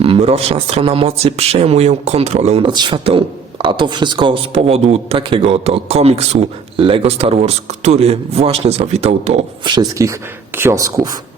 mroczna strona mocy przejmuje kontrolę nad światem. A to wszystko z powodu takiego to komiksu Lego Star Wars, który właśnie zawitał do wszystkich kiosków.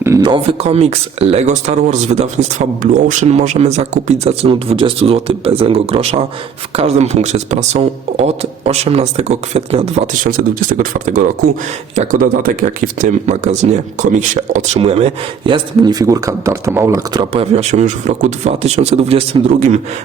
Nowy komiks Lego Star Wars wydawnictwa Blue Ocean możemy zakupić za cenę 20 zł bez jednego grosza w każdym punkcie z prasą od 18 kwietnia 2024 roku. Jako dodatek, jaki w tym magazynie komiksie otrzymujemy, jest minifigurka Darta Maula, która pojawiła się już w roku 2022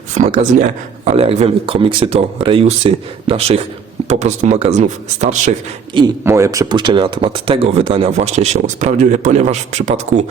w magazynie, ale jak wiemy, komiksy to reusy naszych po prostu magazynów starszych i moje przypuszczenia na temat tego wydania właśnie się sprawdziły, ponieważ w przypadku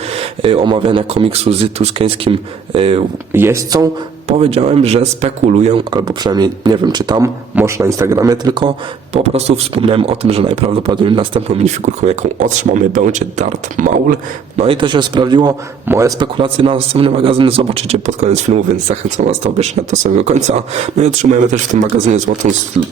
y, omawiania komiksu z tuskeńskim y, jeźdźcą powiedziałem, że spekuluję, albo przynajmniej nie wiem czy tam, może na Instagramie tylko, po prostu wspomniałem o tym, że najprawdopodobniej następną minifigurką, jaką otrzymamy, będzie Dart Maul. No i to się sprawdziło. Moje spekulacje na następny magazyn zobaczycie pod koniec filmu, więc zachęcam Was do obejrzenia do samego końca. No i otrzymujemy też w tym magazynie złotą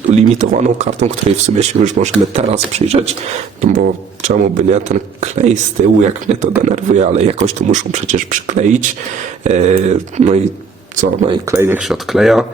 limitowaną kartą, której w sumie się już możemy teraz przyjrzeć, no bo czemu by nie, ten klej z tyłu, jak mnie to denerwuje, ale jakoś tu muszą przecież przykleić. Yy, no i co, no i klej niech się odkleja.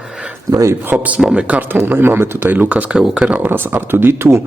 No i hops, mamy kartą, no i mamy tutaj Luka Skywalkera oraz R2D2,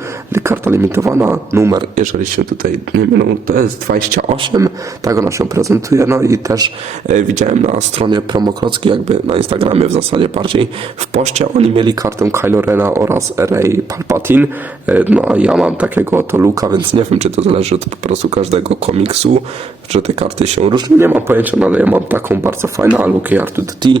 karta limitowana, numer, jeżeli się tutaj nie mylą, to jest 28, tak ona się prezentuje, no i też e, widziałem na stronie Promokrocki, jakby na Instagramie w zasadzie bardziej, w poście. Oni mieli kartę Kylo Rena oraz Rey Palpatine, e, no a ja mam takiego to Luka, więc nie wiem, czy to zależy od po prostu każdego komiksu, że te karty się różnią, nie mam pojęcia, no ale ja mam taką bardzo fajną, a Luke i R2D2,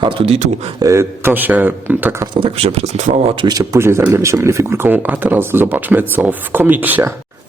R2D2 e, to się, ta karta tak się prezentowała, oczywiście później zajmiemy się minifigurką, a teraz zobaczmy co w komiksie.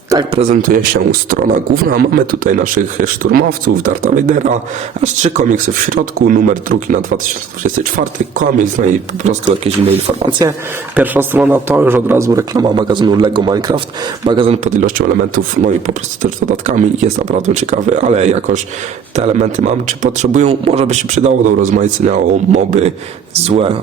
Tak prezentuje się strona główna. Mamy tutaj naszych szturmowców, Darta Vadera, aż trzy komiksy w środku, numer drugi na 2024, komiks, no i po prostu jakieś inne informacje. Pierwsza strona to już od razu reklama magazynu Lego Minecraft, magazyn pod ilością elementów, no i po prostu też dodatkami. Jest naprawdę ciekawy, ale jakoś te elementy mam. Czy potrzebują? Może by się przydało do urozmaicenia o moby, złe,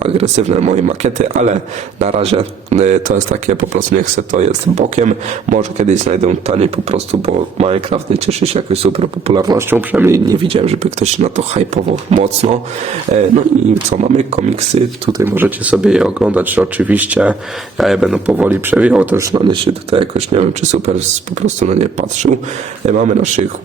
agresywne moje makiety, ale na razie y, to jest takie po prostu niech se to jest bokiem. Może kiedyś taniej po prostu, bo Minecraft nie cieszy się jakoś super popularnością, przynajmniej nie widziałem, żeby ktoś się na to hypował mocno. E, No i co, mamy komiksy, tutaj możecie sobie je oglądać oczywiście, ja je będę powoli przewijał, też na nie się tutaj jakoś, nie wiem, czy super po prostu na nie patrzył. E, Mamy naszych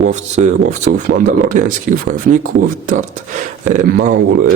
łowcy, łowców mandaloriańskich wojowników, Dart e, Maul,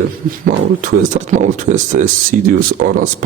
Maul, tu jest Dart Maul, tu jest Sidious oraz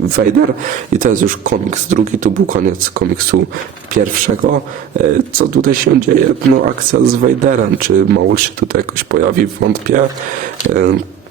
Vader i to jest już komiks drugi, tu był koniec komiksu pierwszego. E, Co tutaj się dzieje? No akcja z Vaderem, czy Maul się tutaj jakoś pojawi, wątpię.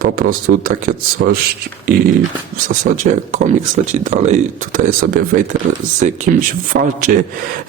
Po prostu takie coś i w zasadzie komiks leci dalej. Tutaj sobie Vader z kimś walczy.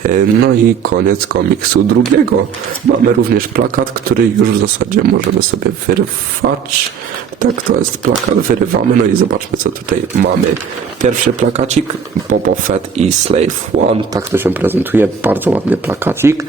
E, No i koniec komiksu drugiego. Mamy również plakat, który już w zasadzie możemy sobie wyrwać. Tak, to jest plakat, wyrywamy, no i zobaczmy co tutaj mamy. Pierwszy plakacik, Boba Fett i Slave One, tak to się prezentuje, bardzo ładny plakacik.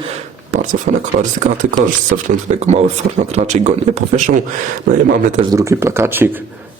Bardzo fajna kolorystyka, tylko że względu na jego mały format raczej go nie powieszą. No i mamy też drugi plakacik,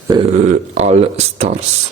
yy, All Stars.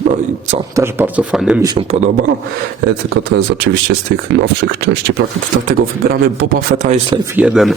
No i co, też bardzo fajny, mi się podoba, e, tylko to jest oczywiście z tych nowszych części plakatów, dlatego wybieramy Boba Fetta i Slave 1. E,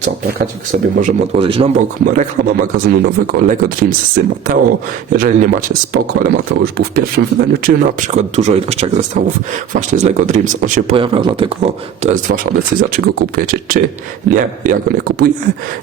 Co, plakacik sobie możemy odłożyć na bok, reklama magazynu nowego Lego Dreams z Mateo, jeżeli nie macie spoko, ale Mateo już był w pierwszym wydaniu, czy na przykład dużo ilościach zestawów właśnie z Lego Dreams, on się pojawia, dlatego to jest wasza decyzja, czy go kupujecie, czy nie, ja go nie kupuję.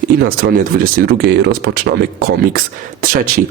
I na stronie 22 rozpoczynamy komiks trzeci,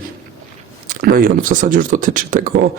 no i on w zasadzie już dotyczy tego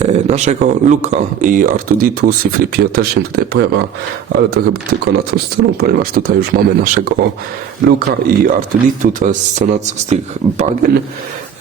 e, naszego Luka i R2D2, C-3PO też się tutaj pojawia, ale to chyba tylko na tą sceną, ponieważ tutaj już mamy naszego Luka i R2D2, to jest scena co z tych bagien,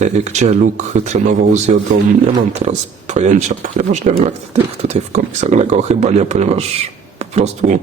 e, gdzie Luke trenował z Jodą, nie mam teraz pojęcia, ponieważ nie wiem jak to tutaj w komiksach Lego, chyba nie, ponieważ po prostu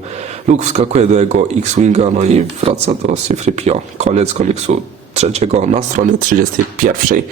Luke wskakuje do jego X-Winga, no i wraca do C-3PO. Koniec komiksu trzeciego na stronie 31.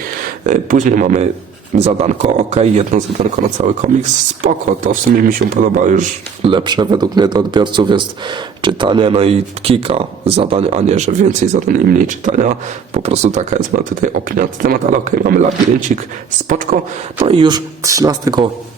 E, Później mamy zadanko, ok, jedno zadanko na cały komiks, spoko, to w sumie mi się podoba, już lepsze według mnie do odbiorców jest czytanie, no i kilka zadań, a nie, że więcej zadań i mniej czytania, po prostu taka jest moja tutaj opinia na ten temat, ale ok, mamy labiryncik, spoczko, no i już 13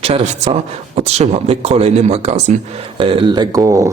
czerwca otrzymamy kolejny magazyn e, Lego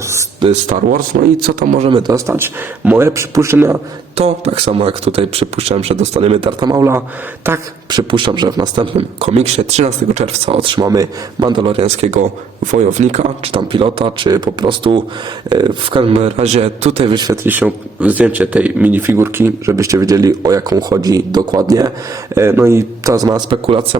Star Wars. No i co tam możemy dostać? Moje przypuszczenia to tak samo jak tutaj przypuszczałem, że dostaniemy Darta Maula, tak przypuszczam, że w następnym komiksie 13 czerwca otrzymamy mandaloriańskiego wojownika, czy tam pilota, czy po prostu e, w każdym razie tutaj wyświetli się zdjęcie tej minifigurki, żebyście wiedzieli o jaką chodzi dokładnie. E, No i jest mała spekulacja,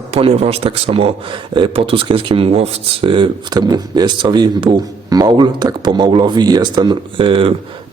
ponieważ tak samo e, po tuskińskim łowcy temu jeźdźcowi był Maul, tak po Maulowi jest ten,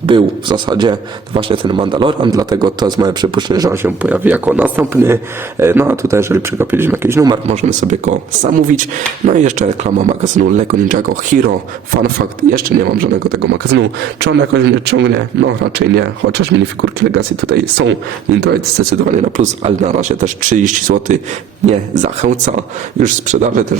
był w zasadzie właśnie ten Mandalorian, dlatego to jest moje przypuszczenie, że on się pojawi jako następny. Y, No a tutaj, jeżeli przegapiliśmy jakiś numer, możemy sobie go zamówić. No i jeszcze reklama magazynu Lego Ninjago Hero. Fun fact, jeszcze nie mam żadnego tego magazynu. Czy on jakoś mnie ciągnie? No raczej nie, chociaż minifigurki Legacy tutaj są. Nintendo zdecydowanie na plus, ale na razie też 30 zł nie zachęca. Już sprzedaży też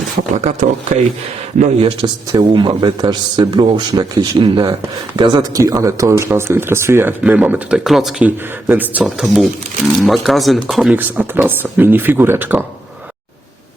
dwa plakaty, ok. No i jeszcze z tyłu mamy też z Blue Ocean jakieś inne gazetki, ale to już nas nie interesuje. My mamy tutaj klocki, więc co, to był magazyn, komiks, a teraz minifigureczka.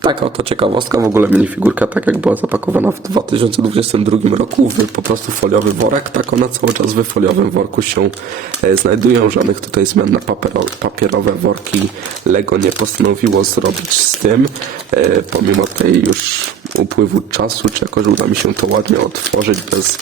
Taka oto ciekawostka, w ogóle minifigurka, tak jak była zapakowana w 2022 roku w po prostu foliowy worek, tak ona cały czas w foliowym worku się e, znajdują. Żadnych tutaj zmian na papero, papierowe worki Lego nie postanowiło zrobić z tym, e, pomimo tej już upływu czasu, czy jakoś uda mi się to ładnie otworzyć bez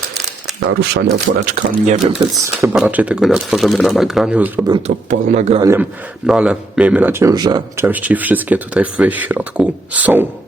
naruszania woreczka, nie wiem, więc chyba raczej tego nie otworzymy na nagraniu, zrobię to poza nagraniem, no ale miejmy nadzieję, że części wszystkie tutaj w środku są.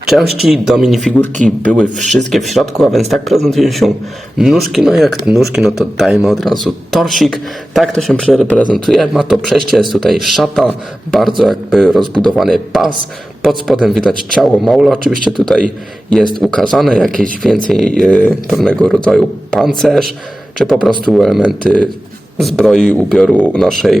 Części do minifigurki były wszystkie w środku, a więc tak prezentują się nóżki. No jak nóżki, no to dajmy od razu torsik. Tak to się prezentuje. Ma to przejście, jest tutaj szata, bardzo jakby rozbudowany pas. Pod spodem widać ciało maula. Oczywiście tutaj jest ukazane jakieś więcej e, pewnego rodzaju pancerz, czy po prostu elementy zbroi ubioru naszej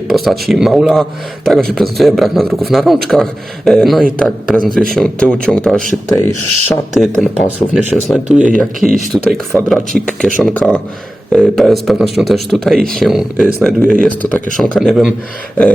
postaci Maula. Tak on się prezentuje, brak nadruków na rączkach. E, No i tak prezentuje się tył, ciąg dalszy tej szaty. Ten pas również się znajduje. Jakiś tutaj kwadracik, kieszonka. e, Z pewnością też tutaj się e, znajduje, jest to ta kieszonka, nie wiem.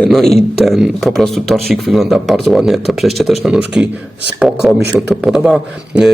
No i ten po prostu torsik wygląda bardzo ładnie, to przejście też na nóżki spoko, mi się to podoba.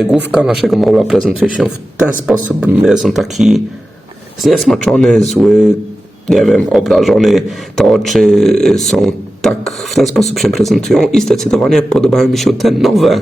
Główka naszego Maula prezentuje się w ten sposób, jest on taki zniesmaczony, zły, nie wiem, obrażony. Te oczy y, są tak, w ten sposób się prezentują i zdecydowanie podobają mi się te nowe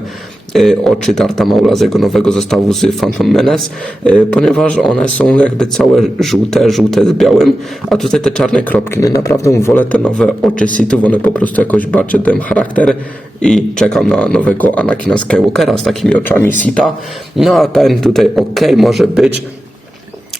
y, oczy Darta Maula z jego nowego zestawu z Phantom Menace, y, ponieważ one są jakby całe żółte, żółte z białym, a tutaj te czarne kropki. No naprawdę wolę te nowe oczy Sithów, one po prostu jakoś bardziej dają charakter i czekam na nowego Anakina Skywalkera z takimi oczami Sita. No a ten tutaj ok, może być,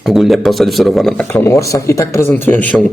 ogólnie postać wzorowana na Clone Warsach i tak prezentują się e,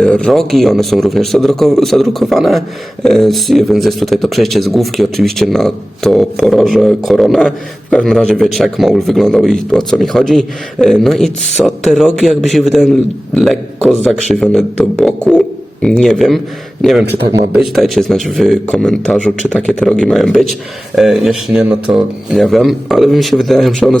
rogi, one są również zadruko, zadrukowane, e, więc jest tutaj to przejście z główki oczywiście na to poroże koronę. W każdym razie wiecie jak Maul wyglądał i o co mi chodzi. E, no i co, te rogi jakby się wydają lekko zakrzywione do boku. Nie wiem, nie wiem czy tak ma być, dajcie znać w komentarzu czy takie te rogi mają być. E, jeśli nie, no to nie wiem, ale mi się wydaje, że one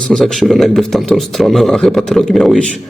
są zakrzywione jakby w tamtą stronę, a chyba te rogi miały iść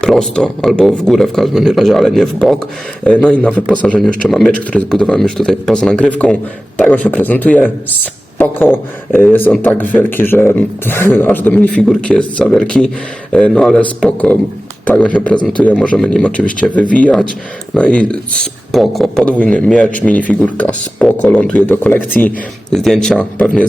prosto albo w górę w każdym razie, ale nie w bok. E, No i na wyposażeniu jeszcze mam miecz, który zbudowałem już tutaj poza nagrywką. Tak on się prezentuje. Spoko. E, Jest on tak wielki, że aż do minifigurki jest za wielki. E, No ale spoko. Tak on się prezentuje, możemy nim oczywiście wywijać. No i spoko, podwójny miecz, minifigurka, spoko, ląduje do kolekcji. Zdjęcia pewnie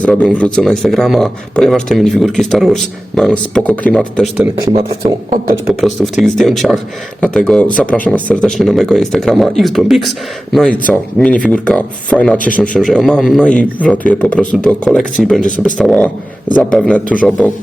zrobię, wrzucę na Instagrama, ponieważ te minifigurki Star Wars mają spoko klimat, też ten klimat chcą oddać po prostu w tych zdjęciach. Dlatego zapraszam Was serdecznie na mojego Instagrama xbombix. No i co, minifigurka fajna, cieszę się, że ją mam. No i wlatuje po prostu do kolekcji, będzie sobie stała zapewne tuż obok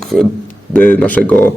naszego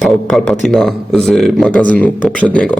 Pal Palpatina z magazynu poprzedniego.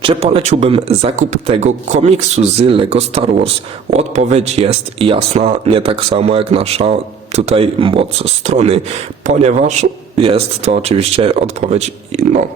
Czy poleciłbym zakup tego komiksu z Lego Star Wars? Odpowiedź jest jasna, nie tak samo jak nasza tutaj moc strony, ponieważ jest to oczywiście odpowiedź, no,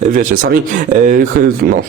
wiecie sami, e, no, e,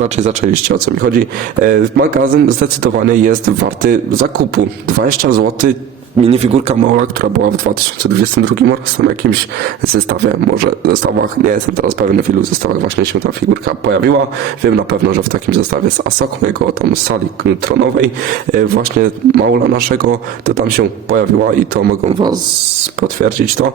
raczej zaczęliście o co mi chodzi. E, magazyn zdecydowanie jest warty zakupu. 20 zł minifigurka Maula, która była w 2022 oraz tam jakimś zestawie, może zestawach, nie jestem teraz pewien w ilu zestawach właśnie się ta figurka pojawiła. Wiem na pewno, że w takim zestawie z Asoką, jego tam sali tronowej, e, właśnie Maula naszego, to tam się pojawiła i to mogą was potwierdzić to.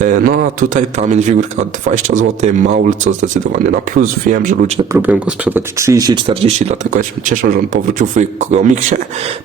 E, No a tutaj ta minifigurka 20 zł, Maul, co zdecydowanie na plus. Wiem, że ludzie próbują go sprzedać 30-40, dlatego ja się cieszę, że on powrócił w komiksie.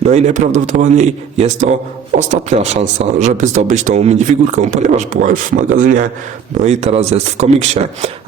No i najprawdopodobniej jest to ostatnia szansa, żeby zdobyć tą minifigurkę, ponieważ była już w magazynie, no i teraz jest w komiksie,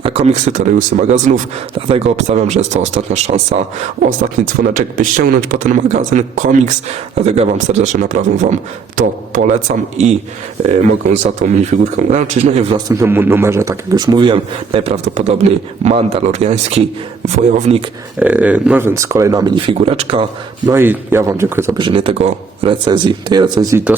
a komiksy to reusy magazynów, dlatego obstawiam, że jest to ostatnia szansa, ostatni dzwoneczek, by ściągnąć po ten magazyn komiks, dlatego ja wam serdecznie naprawdę wam to polecam i y, mogę za tą minifigurkę ręczyć, no i w następnym numerze, tak jak już mówiłem, najprawdopodobniej mandaloriański wojownik, y, no więc kolejna minifigureczka, no i ja wam dziękuję za obejrzenie tego recenzji, tej recenzji do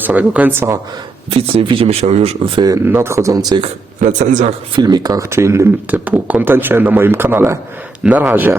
samego końca. Widzimy się już w nadchodzących recenzjach, filmikach czy innym typu kontencie na moim kanale. Na razie.